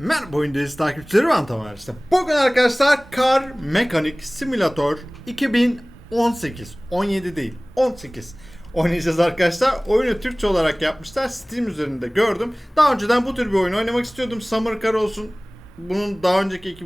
Merhaba oyundayız takipçileri ben Tamer işte. Bugün arkadaşlar Car Mechanic Simulator 2018 17 değil 18 oynayacağız arkadaşlar. Oyunu Türkçe olarak yapmışlar. Steam üzerinde gördüm. Daha önceden bu tür bir oyun oynamak istiyordum. Summer Car olsun. Bunun daha önceki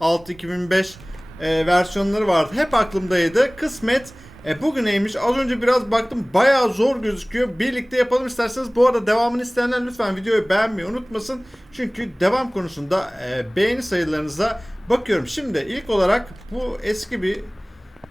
2006-2005 e, versiyonları vardı. Hep aklımdaydı. Kısmet e, bugün neymiş? Az önce biraz baktım. Bayağı zor gözüküyor. Birlikte yapalım isterseniz. Bu arada devamını isteyenler lütfen videoyu beğenmeyi unutmasın. Çünkü devam konusunda e, beğeni sayılarınıza bakıyorum. Şimdi ilk olarak bu eski bir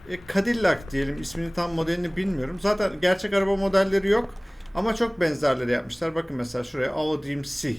e, Cadillac diyelim. ismini tam modelini bilmiyorum. Zaten gerçek araba modelleri yok. Ama çok benzerleri yapmışlar. Bakın mesela şuraya Audi MC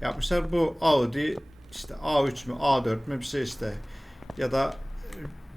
yapmışlar. Bu Audi işte A3 mü A4 mü bir şey işte. Ya da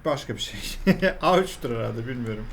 başka bir şey. A3'tür herhalde bilmiyorum.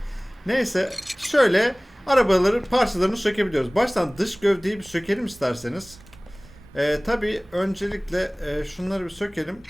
Neyse şöyle arabaları parçalarını sökebiliyoruz. Baştan dış gövdeyi bir sökelim isterseniz. Ee, tabii öncelikle e, şunları bir sökelim.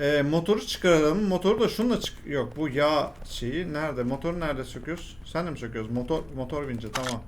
Ee, motoru çıkaralım. Motoru da şunla çık... Yok bu yağ şeyi nerede? Motoru nerede söküyoruz? Sen de mi söküyoruz? Motor motor vinci tamam.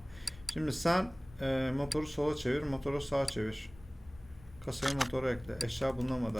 Şimdi sen e, motoru sola çevir, motoru sağa çevir. Kasaya motoru ekle. Eşya bulunamadı.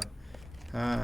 Ha.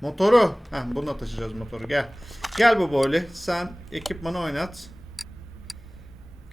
Motoru. Heh, bununla taşıyacağız motoru. Gel. Gel bu böyle. Sen ekipmanı oynat.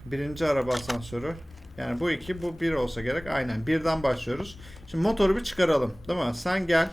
Birinci araba asansörü. Yani bu iki, bu bir olsa gerek. Aynen. Birden başlıyoruz. Şimdi motoru bir çıkaralım. Değil mi? Sen gel.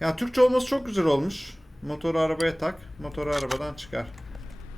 Ya Türkçe olması çok güzel olmuş. Motoru arabaya tak. Motoru arabadan çıkar.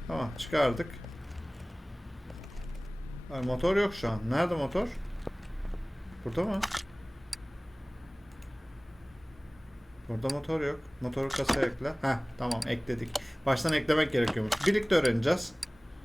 Tamam. Çıkardık. Motor yok şu an. Nerede motor? Burada mı? Burada motor yok. Motoru kasaya ekle. Heh tamam ekledik. Baştan eklemek gerekiyormuş. Birlikte öğreneceğiz.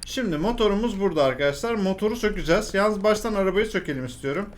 Şimdi motorumuz burada arkadaşlar. Motoru sökeceğiz. Yalnız baştan arabayı sökelim istiyorum.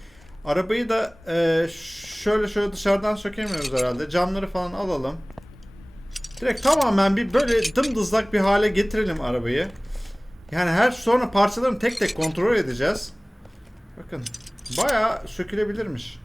Arabayı da e, şöyle şöyle dışarıdan sökemiyoruz herhalde. Camları falan alalım. Direkt tamamen bir böyle dımdızlak bir hale getirelim arabayı. Yani her sonra parçalarını tek tek kontrol edeceğiz. Bakın bayağı sökülebilirmiş.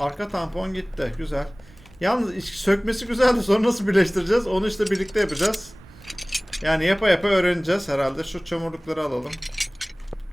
Arka tampon gitti. Güzel. Yalnız sökmesi güzeldi. Sonra nasıl birleştireceğiz? Onu işte birlikte yapacağız. Yani yapa yapa öğreneceğiz herhalde. Şu çamurlukları alalım.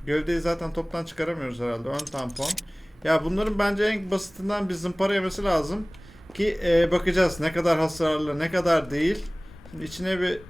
Gövdeyi zaten toptan çıkaramıyoruz herhalde. Ön tampon. Ya bunların bence en basitinden bir zımpara yemesi lazım. Ki e, bakacağız ne kadar hasarlı ne kadar değil. Şimdi içine bir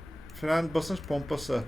fren basınç pompası.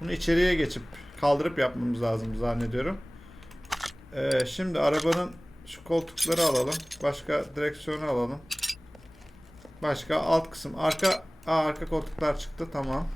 Bunu içeriye geçip kaldırıp yapmamız lazım zannediyorum. E, şimdi arabanın şu koltukları alalım. Başka direksiyonu alalım. Başka alt kısım. Arka Aa, arka koltuklar çıktı. Tamam.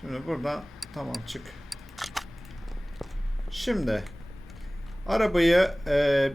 Şimdi buradan tamam çık. Şimdi arabayı e,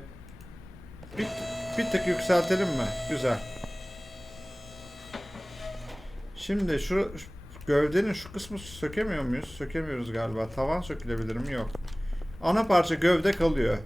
bir, bir tık yükseltelim mi? Güzel. Şimdi şu, gövdenin şu kısmı sökemiyor muyuz? Sökemiyoruz galiba. Tavan sökülebilir mi? Yok. Ana parça gövde kalıyor.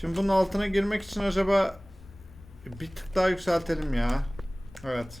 Şimdi bunun altına girmek için acaba bir tık daha yükseltelim ya. Evet.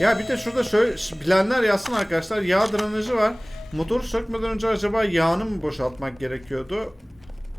Ya bir de şurada şöyle bilenler yazsın arkadaşlar. Yağ drenajı var. Motoru sökmeden önce acaba yağını mı boşaltmak gerekiyordu?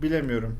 Bilemiyorum.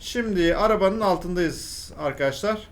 Şimdi arabanın altındayız arkadaşlar.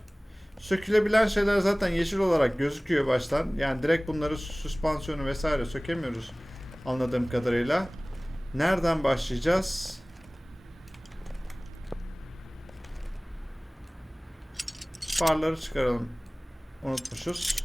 Sökülebilen şeyler zaten yeşil olarak gözüküyor baştan. Yani direkt bunları süspansiyonu vesaire sökemiyoruz anladığım kadarıyla. Nereden başlayacağız? Farları çıkaralım. Unutmuşuz.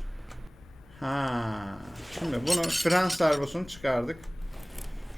Ha. Şimdi bunu fren servosunu çıkardık.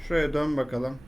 Şuraya dön bakalım.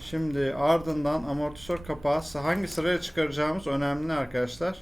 Şimdi ardından amortisör kapağı hangi sıraya çıkaracağımız önemli arkadaşlar.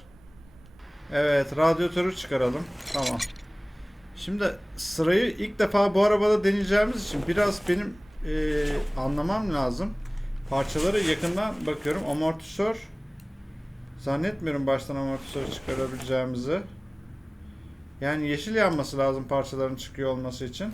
Evet, radyatörü çıkaralım. Tamam. Şimdi sırayı ilk defa bu arabada deneyeceğimiz için biraz benim e, anlamam lazım. Parçaları yakından bakıyorum. Amortisör zannetmiyorum baştan amortisör çıkarabileceğimizi. Yani yeşil yanması lazım parçaların çıkıyor olması için.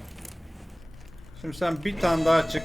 Şimdi sen bir tane daha çık.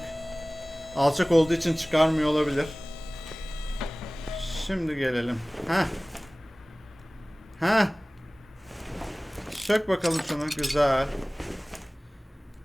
Alçak olduğu için çıkarmıyor olabilir. Şimdi gelelim. Heh. Heh. Sök bakalım şunu. Güzel.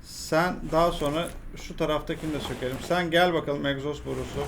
Sen daha sonra şu taraftakini de sökelim. Sen gel bakalım egzoz borusu.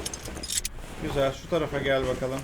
Güzel. Şu tarafa gel bakalım.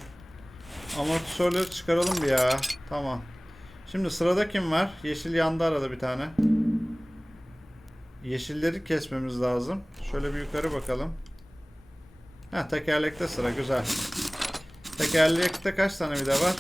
Amortisörleri çıkaralım bir ya. Tamam. Şimdi sırada kim var? Yeşil yandı arada bir tane. Yeşilleri kesmemiz lazım. Şöyle bir yukarı bakalım. Ha tekerlekte sıra güzel. Tekerlekte kaç tane vida var?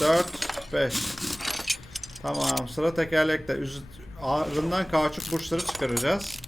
4 5. Tamam sıra tekerlekte. Üz ardından kauçuk burçları çıkaracağız.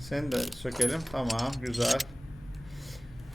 Seni de sökelim. Tamam güzel.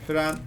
Fren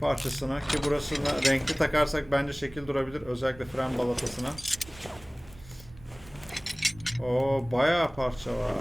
parçasına ki burasına renkli takarsak bence şekil durabilir. Özellikle fren balatasına. O bayağı parça var.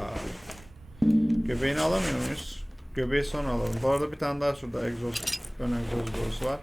Göbeğini alamıyor muyuz? Göbeği sonra alalım. Bu arada bir tane daha şurada egzoz, ön egzoz borusu var.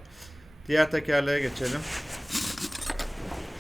Diğer tekerleğe geçelim.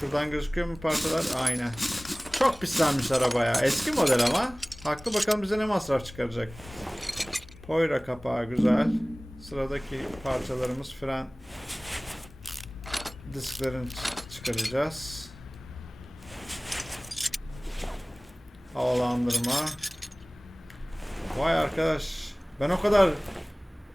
Şuradan gözüküyor mu parçalar? Aynen. Çok pislenmiş araba ya. Eski model ama. Haklı bakalım bize ne masraf çıkaracak. Poyra kapağı güzel. Sıradaki parçalarımız fren disklerini çıkaracağız. Havalandırma. Vay arkadaş. Ben o kadar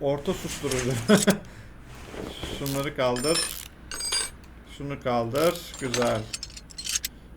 orta susturucu. Şunları kaldır. Şunu kaldır. Güzel.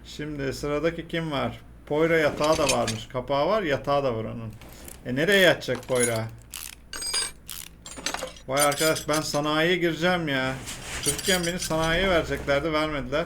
Şimdi sıradaki kim var? Poyra yatağı da varmış. Kapağı var, yatağı da var onun. E nereye yatacak Poyra? Vay arkadaş ben sanayiye gireceğim ya. Çocukken beni sanayiye vereceklerdi, vermediler.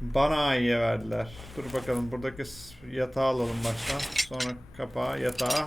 Bana ayiye verdiler. Dur bakalım buradaki yatağı alalım baştan. Sonra kapağı, yatağı.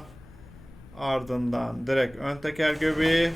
Ardından direkt ön teker göbeği.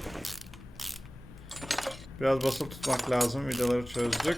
Biraz basılı tutmak lazım. Vidaları çözdük.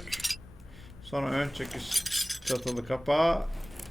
Sonra ön çekiş çatılı kapağı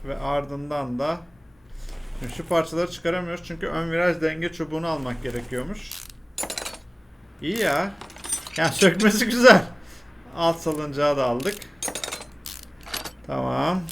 ve ardından da şu parçaları çıkaramıyoruz çünkü ön viraj denge çubuğunu almak gerekiyormuş. İyi ya. Yani sökmesi güzel. Alt salıncağı da aldık. Tamam.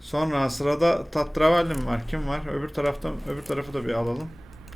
Sonra sırada Tatravalli mi var? Kim var? Öbür taraftan öbür tarafı da bir alalım.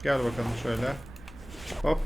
Gel bakalım şöyle. Hop.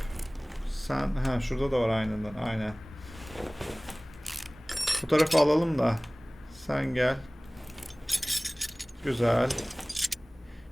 Sen ha şurada da var aynından. Aynen. Bu tarafı alalım da. Sen gel. Güzel.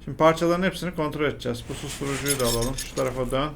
Şimdi parçaların hepsini kontrol edeceğiz. Bu susturucuyu da alalım. Şu tarafa dön.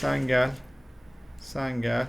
Sen gel. Sen gel.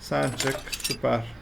Sen çık. Süper.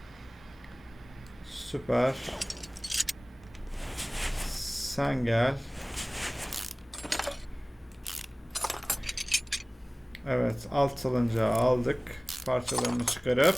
Süper. Sen gel. Evet, alt salıncağı aldık. Parçalarını çıkarıp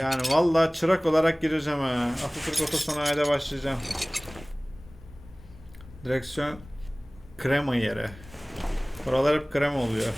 yani vallahi çırak olarak gireceğim ha. Atatürk Otosanayi'de başlayacağım. Direksiyon krema yeri. Buralar hep krema oluyor.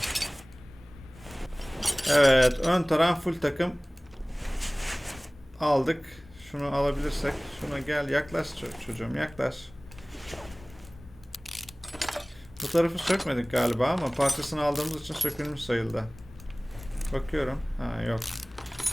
Evet, ön taraf full takım aldık. Şunu alabilirsek. Şuna gel yaklaş ço- çocuğum yaklaş. Bu tarafı sökmedik galiba ama parçasını aldığımız için sökülmüş sayıldı. Bakıyorum. Ha yok.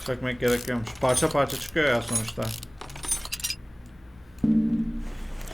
Sökmek gerekiyormuş. Parça parça çıkıyor ya sonuçta.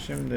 Şimdi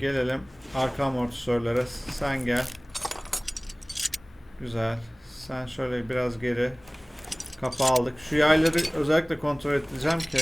gelelim arka amortisörlere. Sen gel. Güzel. Sen şöyle biraz geri. Kapağı aldık. Şu yayları özellikle kontrol edeceğim ki.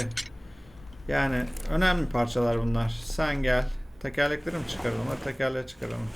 Yani önemli parçalar bunlar. Sen gel. Tekerlekleri mi çıkaralım? Hadi tekerleği çıkaralım.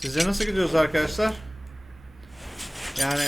Sizce nasıl gidiyoruz arkadaşlar? Yani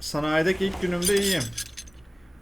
sanayideki ilk günümde iyiyim.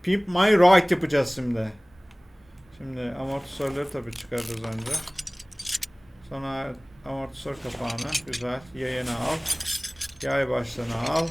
Pimp My Ride yapacağız şimdi. Şimdi amortisörleri tabii çıkarırız önce. Sonra amortisör kapağını güzel yayını al. Yay başlığını al.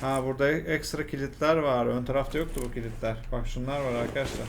Ha burada ekstra kilitler var. Ön tarafta yoktu bu kilitler. Bak şunlar var arkadaşlar.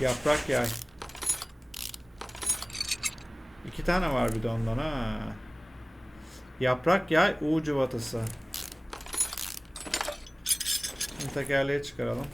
Yaprak yay. İki tane var bir de ondan ha. Yaprak yay U cıvatası. Şimdi tekerleği çıkaralım.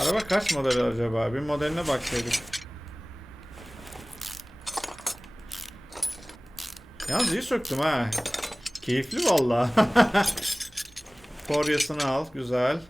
Araba kaç model acaba? Bir modeline baksaydık. Yalnız iyi söktüm ha. Keyifli valla. Koryasını al. Güzel.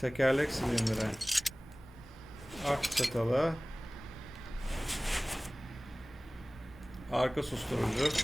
Tekerlek silindiri. Ak çatalı. Arka susturucu.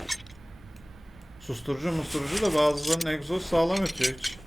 Susturucu musturucu da bazılarının egzoz sağlam ötüyor.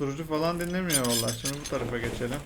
Susturucu falan dinlemiyor vallahi. Şimdi bu tarafa geçelim.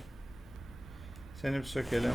Seni bir sökelim.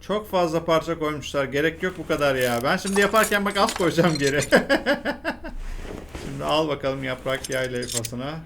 Çok fazla parça koymuşlar. Gerek yok bu kadar ya. Ben şimdi yaparken bak az koyacağım geri. şimdi al bakalım yaprak yay levhasına.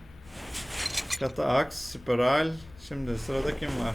Katı aks, spiral. Şimdi sırada kim var?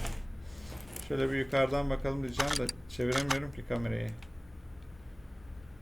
Şöyle bir yukarıdan bakalım diyeceğim de çeviremiyorum ki kamerayı.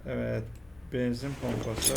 Evet. Benzin pompası,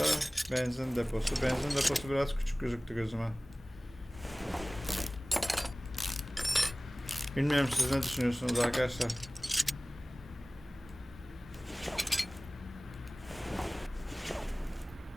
benzin deposu. Benzin deposu biraz küçük gözüktü gözüme. Bilmiyorum siz ne düşünüyorsunuz arkadaşlar.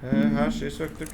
Ee, her şeyi söktük.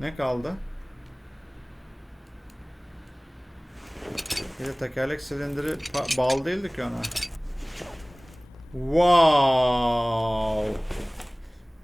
Ne kaldı? Bir de tekerlek silindiri bağlı değildi ki ona. Wow.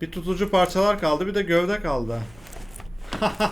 Bir tutucu parçalar kaldı, bir de gövde kaldı.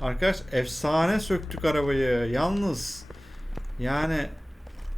Arkadaş efsane söktük arabayı. Yalnız yani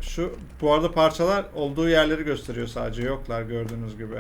şu bu arada parçalar olduğu yerleri gösteriyor sadece. Yoklar gördüğünüz gibi.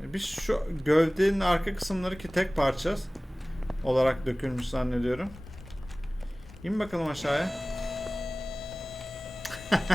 Biz şu gövdenin arka kısımları ki tek parça olarak dökülmüş zannediyorum. İn bakalım aşağıya.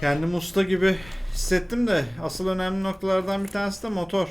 Kendimi usta gibi hissettim de asıl önemli noktalardan bir tanesi de motor.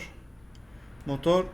Motor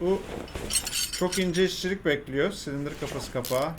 bu çok ince işçilik bekliyor. Silindir kafası kapağı.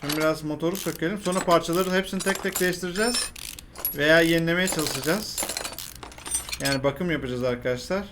Şimdi biraz motoru sökelim. Sonra parçaları hepsini tek tek değiştireceğiz. Veya yenilemeye çalışacağız. Yani bakım yapacağız arkadaşlar.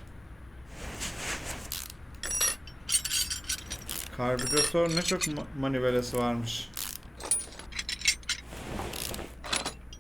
Karbüratör ne çok ma- manivelesi varmış.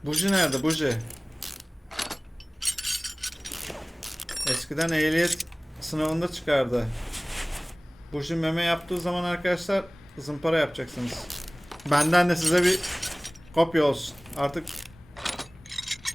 Buji nerede? Buji. Eskiden ehliyet sınavında çıkardı. Buji meme yaptığı zaman arkadaşlar zımpara yapacaksınız. Benden de size bir kopya olsun. Artık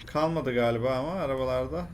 kalmadı galiba ama arabalarda.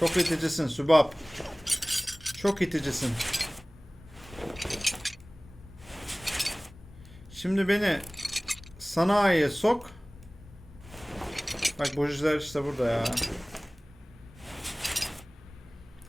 Çok iticisin Sübap. Çok iticisin. Şimdi beni sanayiye sok. Bak bujiler işte burada ya.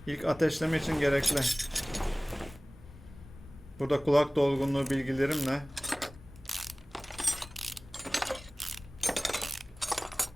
İlk ateşleme için gerekli. Burada kulak dolgunluğu bilgilerimle.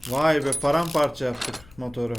Vay be paramparça yaptık motoru.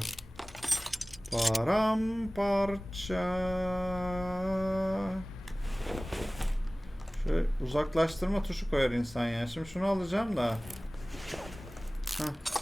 Paramparça. Şöyle uzaklaştırma tuşu koyar insan ya. Şimdi şunu alacağım da. Heh.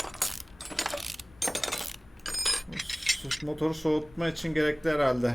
S- Motoru soğutma için gerekli herhalde.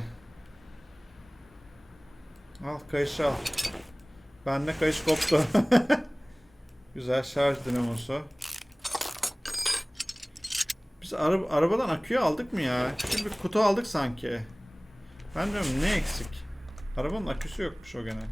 Al kayışı al. Bende kayış koptu. Güzel şarj dinamosu. Biz ara- arabadan aküyü aldık mı ya? Küçük bir kutu aldık sanki. Ben diyorum ne eksik? Arabanın aküsü yokmuş o gene.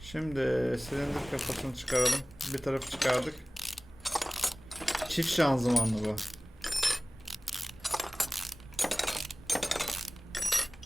Şimdi silindir kafasını çıkaralım. Bir tarafı çıkardık. Çift şanzımanlı bu.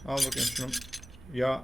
Al bakayım şunu. Ya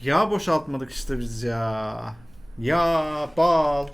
yağ boşaltmadık işte biz ya. Ya bal.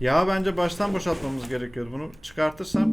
Ya bence baştan boşaltmamız gerekiyordu. Bunu çıkartırsam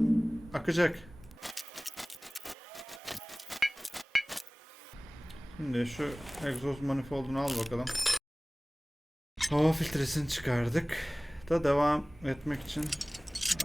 akacak. Şimdi şu egzoz manifoldunu al bakalım. Hava filtresini çıkardık. Da devam etmek için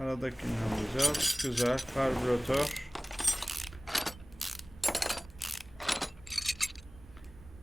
aradakini alacağız. Güzel. Karbüratör.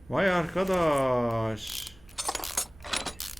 Vay arkadaş.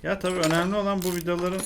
Ya tabii önemli olan bu vidaların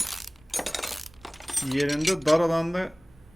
yerinde dar alanda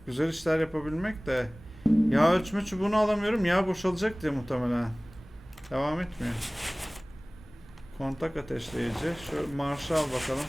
güzel işler yapabilmek de yağ ölçme çubuğunu alamıyorum. Yağ boşalacak diye muhtemelen. Devam etmiyor. Kontak ateşleyici. Şu marşı al bakalım.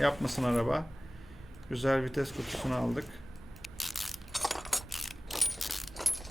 Yapmasın araba. Güzel vites kutusunu aldık.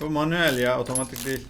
Bu manuel ya, otomatik değil.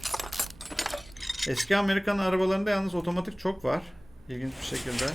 Eski Amerikan arabalarında yalnız otomatik çok var. İlginç bir şekilde.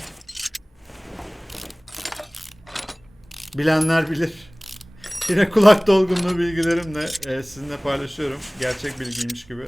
Bilenler bilir. Yine kulak dolgunluğu bilgilerimle e, sizinle paylaşıyorum. Gerçek bilgiymiş gibi.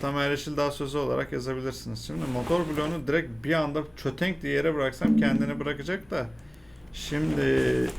Tam erişil daha sözü olarak yazabilirsiniz. Şimdi motor bloğunu direkt bir anda çötenk diye yere bıraksam kendini bırakacak da. Şimdi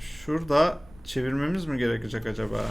şurada çevirmemiz mi gerekecek acaba?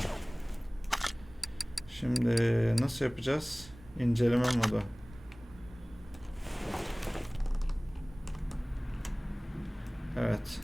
Şimdi nasıl yapacağız? İnceleme modu. Evet.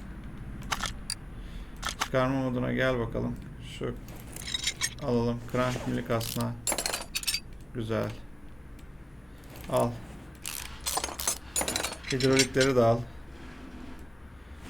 Çıkarma moduna gel bakalım. Şu alalım. Crank milik asma. Güzel. Al. Hidrolikleri de al.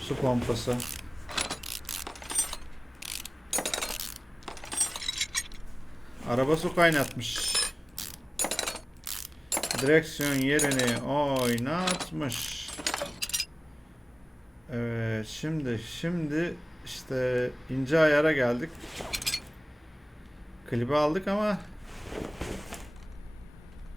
Su pompası. Araba su kaynatmış. Direksiyon yerini oynatmış. Evet şimdi şimdi işte ince ayara geldik. Klibi aldık ama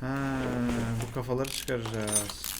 ha, bu kafaları çıkaracağız.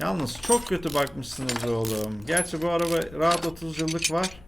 Yalnız çok kötü bakmışsınız oğlum. Gerçi bu araba rahat 30 yıllık var.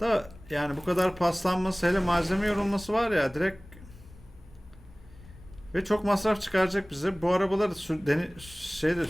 Da yani bu kadar paslanması hele malzeme yorulması var ya direkt ve çok masraf çıkaracak bize. Bu arabaları sür, dene, şeyde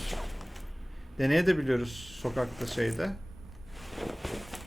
deneyebiliyoruz sokakta şeyde.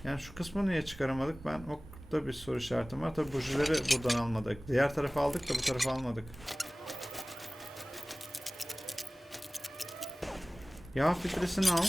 Yani şu kısmı niye çıkaramadık? Ben o da bir soru işaretim var. Tabi bujileri buradan almadık. Diğer tarafa aldık da bu tarafa almadık. Yağ filtresini al.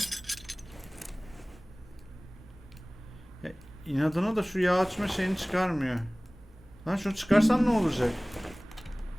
Ya, inadına da şu yağ açma şeyini çıkarmıyor. Lan şunu çıkarsan ne olacak?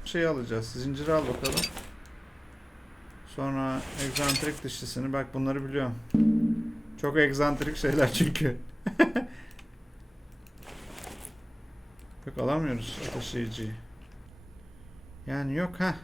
Şey alacağız. Zinciri al bakalım. Sonra egzantrik dişlisini. Bak bunları biliyorum. Çok egzantrik şeyler çünkü. Yok alamıyoruz taşıyıcıyı. Yani yok ha.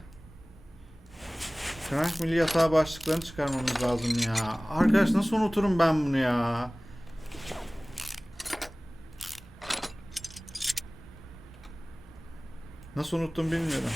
Crank milli yatağı başlıklarını çıkarmamız lazım ya. Arkadaş nasıl unuturum ben bunu ya? Nasıl unuttum bilmiyorum.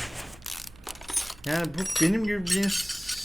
Yani bu benim gibi bir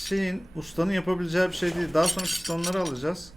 şeyin ustanın yapabileceği bir şey değil. Daha sonra pistonları alacağız.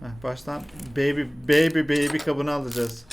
Heh, baştan baby baby baby kabını alacağız.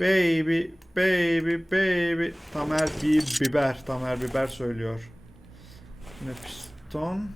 Baby baby baby Tamer bir biber Tamer biber söylüyor. Şimdi piston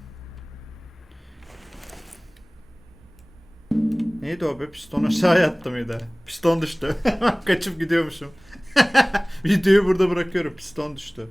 Neydi o be? Piston aşağı yattı mıydı? Piston düştü. Kaçıp gidiyormuşum. Videoyu burada bırakıyorum. Piston düştü.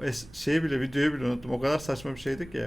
O es- şeyi bile videoyu bile unuttum. O kadar saçma bir şeydi ki.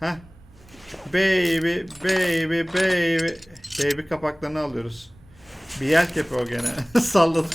Heh. Baby, baby, baby. Baby kapaklarını alıyoruz. Bir yelk yapıyor gene. Salladım.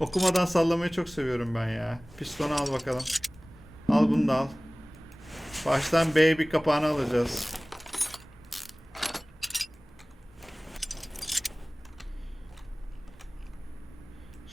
Okumadan sallamayı çok seviyorum ben ya. Pistonu al bakalım. Al bunu da al. Baştan baby kapağını alacağız.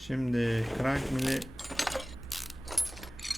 Şimdi crank mili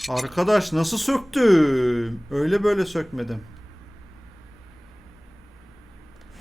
Arkadaş nasıl söktüm? Öyle böyle sökmedim.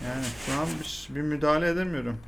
Yani şu an bir, bir müdahale edemiyorum.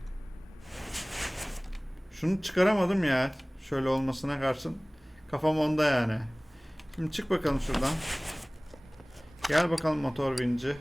Şunu çıkaramadım ya. Şöyle olmasına karşın. Kafam onda yani. Şimdi çık bakalım şuradan. Gel bakalım motor vinci.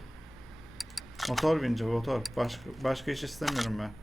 Motor vinci motor. Başka, başka iş istemiyorum ben.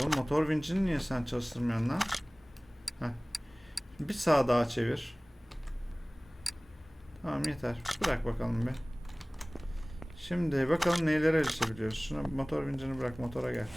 Oğlum motor vincini niye sen çalıştırmıyorsun lan? Heh. Bir sağa daha çevir. Tamam yeter. Bırak bakalım bir. Şimdi bakalım neylere erişebiliyoruz. Şuna motor vincini bırak motora gel.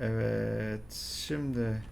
Evet. Şimdi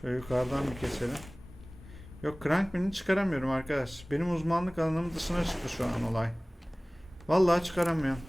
Şöyle yukarıdan bir keselim. Yok crank pinini çıkaramıyorum arkadaş. Benim uzmanlık alanımın dışına çıktı şu an olay. Vallahi çıkaramıyorum.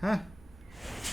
Heh.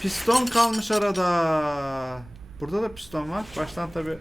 Piston kalmış arada. Burada da piston var. Baştan tabi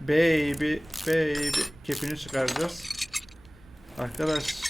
baby baby kepini çıkaracağız. Arkadaş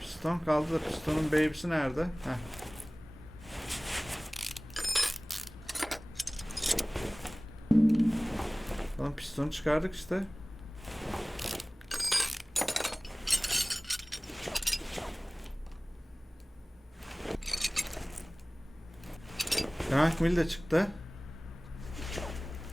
piston kaldı da pistonun baby'si nerede? Heh. Oğlum pistonu çıkardık işte. Mill de çıktı.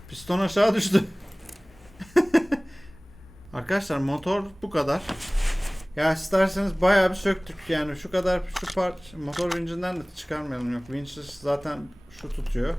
Piston aşağı düştü. Arkadaşlar motor bu kadar. Ya isterseniz bayağı bir söktük yani şu kadar şu part motor vincinden de çıkarmayalım yok. Vinç zaten şu tutuyor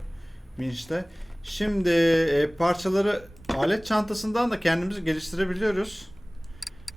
vinçte. Şimdi e, parçaları alet çantasından da kendimizi geliştirebiliyoruz.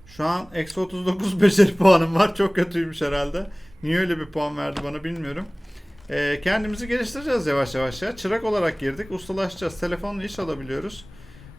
Şu an eksi 39 beceri puanım var. Çok kötüymüş herhalde. Niye öyle bir puan verdi bana bilmiyorum. Ee, kendimizi geliştireceğiz yavaş yavaş ya. Çırak olarak girdik. Ustalaşacağız. Telefonla iş alabiliyoruz.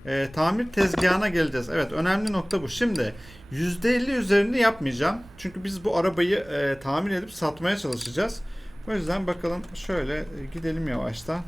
Ee, tamir tezgahına geleceğiz. Evet önemli nokta bu. Şimdi %50 üzerini yapmayacağım. Çünkü biz bu arabayı e, tamir edip satmaya çalışacağız. O yüzden bakalım şöyle e, gidelim yavaştan.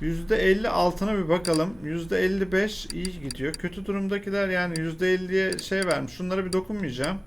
%50 altına bir bakalım. %55 iyi gidiyor. Kötü durumdakiler yani %50'ye şey vermiş. Şunlara bir dokunmayacağım.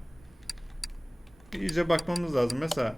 İyice bakmamız lazım. Mesela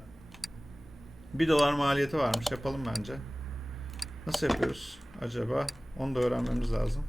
1 dolar maliyeti varmış. Yapalım bence. Nasıl yapıyoruz acaba? Onu da öğrenmemiz lazım.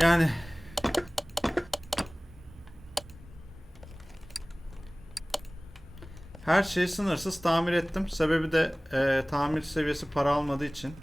Yani her şeyi sınırsız tamir ettim. Sebebi de e, tamir seviyesi para almadığı için.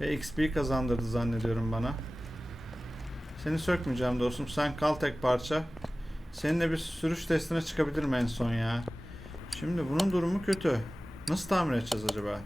Ve XP kazandırdı zannediyorum bana. Seni sökmeyeceğim dostum. Sen kal tek parça. Seninle bir sürüş testine çıkabilirim en son ya. Şimdi bunun durumu kötü. Nasıl tamir edeceğiz acaba?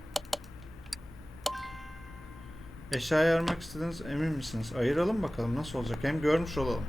Eşya ayırmak istediğiniz emin misiniz? Ayıralım bakalım nasıl olacak. Hem görmüş olalım.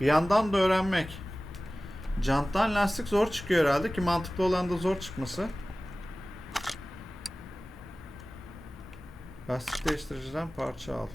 Bir yandan da öğrenmek. Janttan lastik zor çıkıyor herhalde ki mantıklı olan da zor çıkması. Lastik değiştiriciden parça al.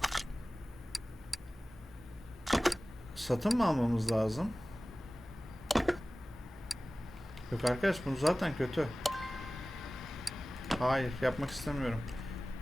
Satın mı almamız lazım? Yok arkadaş bunu zaten kötü. Hayır yapmak istemiyorum.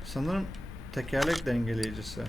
Sanırım tekerlek dengeleyicisi.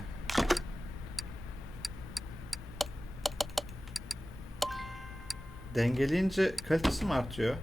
Dengeleyince kalitesi mi artıyor?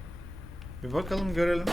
Bir bakalım görelim.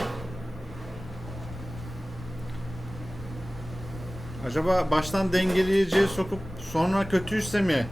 Acaba baştan dengeleyiciye sokup sonra kötüyse mi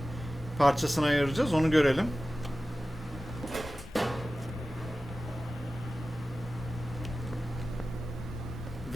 parçasını ayıracağız onu görelim.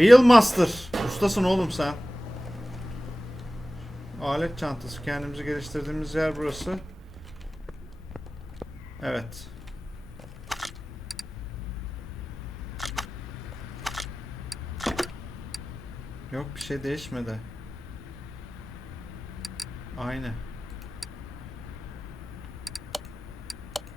Wheelmaster. Ustasın oğlum sen. Alet çantası. Kendimizi geliştirdiğimiz yer burası. Evet. Yok bir şey değişmedi. Aynı.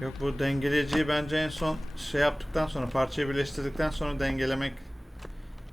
Yok bu dengeleyiciyi bence en son şey yaptıktan sonra parçayı birleştirdikten sonra dengelemek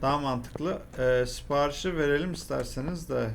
daha mantıklı. Ee, siparişi verelim isterseniz de.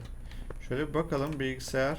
Şöyle bir bakalım bilgisayar.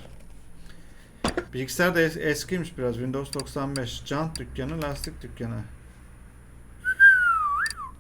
Bilgisayar da es- eskiymiş biraz. Windows 95. Jant dükkanı, lastik dükkanı.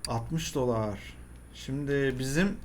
60 dolar. Şimdi bizim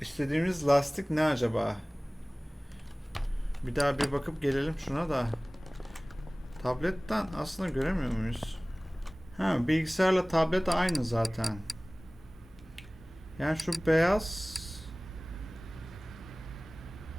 istediğimiz lastik ne acaba? Bir daha bir bakıp gelelim şuna da. Tabletten aslında göremiyor muyuz? Ha, bilgisayarla tablet aynı zaten. Yani şu beyaz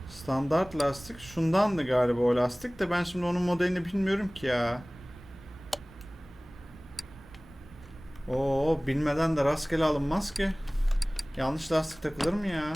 standart lastik şundandı galiba o lastik de ben şimdi onun modelini bilmiyorum ki ya. Oo bilmeden de rastgele alınmaz ki. Yanlış lastik takılır mı ya?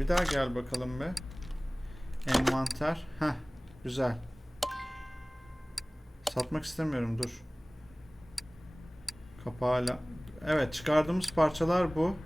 Bir daha gel bakalım be. Envanter. Heh. Güzel. Satmak istemiyorum dur. Kapağıyla. Evet çıkardığımız parçalar bu.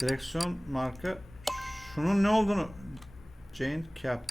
Direksiyon marka. Şunun ne olduğunu. Jane Cap.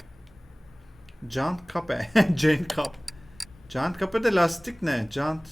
Jant Cape. Jane Cap. Jant Cape'de lastik ne? Jant.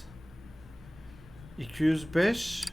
205.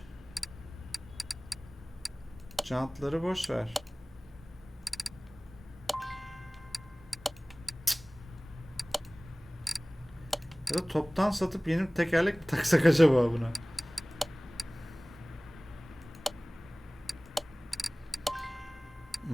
Jantları boş ver. Ya da toptan satıp yeni bir tekerlek mi taksak acaba buna?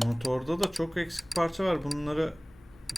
Motorda da çok eksik parça var. Bunları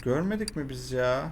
görmedik mi biz ya?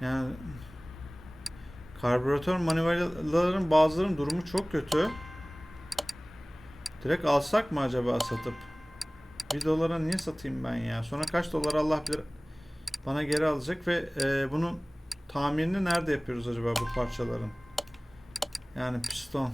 Yani karbüratör manivelaların bazılarının durumu çok kötü. Direkt alsak mı acaba satıp? 1 dolara niye satayım ben ya? Sonra kaç dolar Allah bilir bana geri alacak ve e, bunun tamirini nerede yapıyoruz acaba bu parçaların? Yani piston.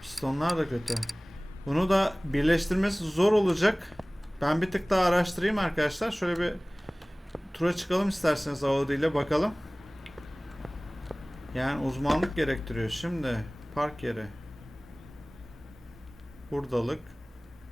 Pistonlar da kötü. Bunu da birleştirmesi zor olacak. Ben bir tık daha araştırayım arkadaşlar. Şöyle bir tura çıkalım isterseniz Audi ile bakalım. Yani uzmanlık gerektiriyor. Şimdi park yeri. Buradalık.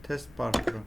Test parkuru.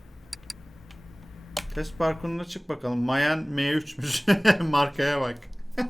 Test parkuruna çık bakalım. Mayan M3'müş. Markaya bak.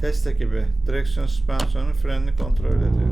Test ekibi. Direksiyon süspansiyonu frenini kontrol ediyor.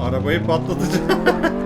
Arabayı patlatacağım.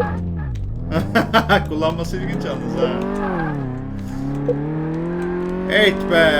Kullanması ilginç yalnız ha. Evet be.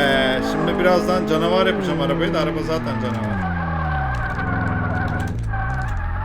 Şimdi birazdan canavar yapacağım arabayı da araba zaten canavar.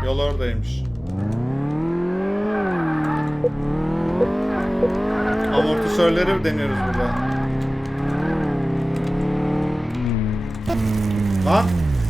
Yol oradaymış. Amortisörleri deniyoruz burada. Lan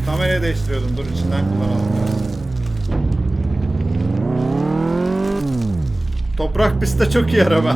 kamerayı değiştiriyordum. Dur içinden kullanalım biraz. Toprak pistte çok iyi araba.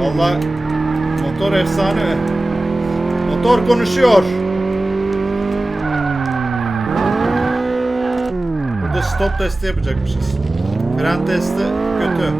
Vallahi motor efsane. Motor konuşuyor. Burada stop testi yapacakmışız. Fren testi kötü.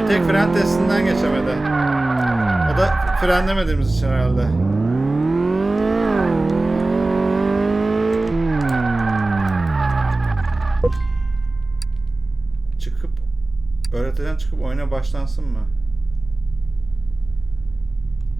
Bir tek fren testinden geçemedi. O da frenlemediğimiz için herhalde. Çıkıp öğretiden çıkıp oyuna başlansın mı?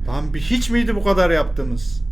Lan bir hiç miydi bu kadar yaptığımız?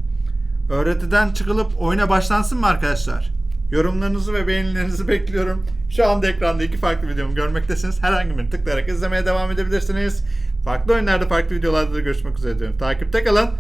Öğretiden çıkılıp oyuna başlansın mı arkadaşlar? Yorumlarınızı ve beğenilerinizi bekliyorum. Şu anda ekranda iki farklı videomu görmektesiniz. Herhangi birini tıklayarak izlemeye devam edebilirsiniz. Farklı oyunlarda farklı videolarda da görüşmek üzere diyorum. Takipte kalın.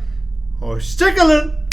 Hoşçakalın.